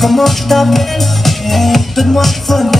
Comment tu t'appelles Donne-moi le phonème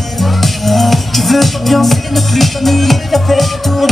Tu veux t'ambiancer, ne plus familier, la paix tourne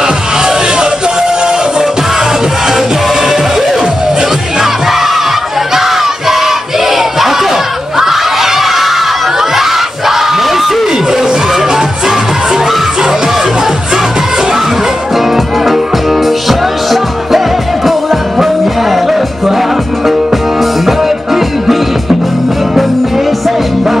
Le public me donnait celle-là,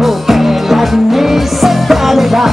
auquel amenait cet aléa.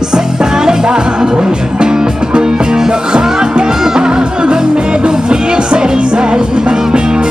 C'est un aléa. Le grand venait d'ouvrir ses ailes,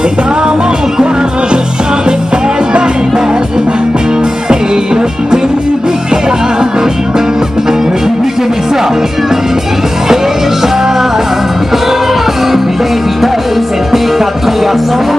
et dans mon coin, je sentais qu'elle était belle. Et le public là. Le public aimait ça. coração.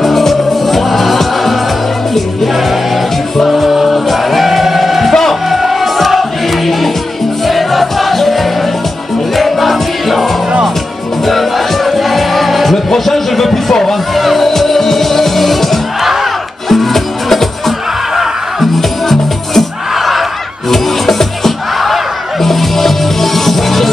Le prochain, je le veux plus fort. Hein.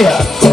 Yeah.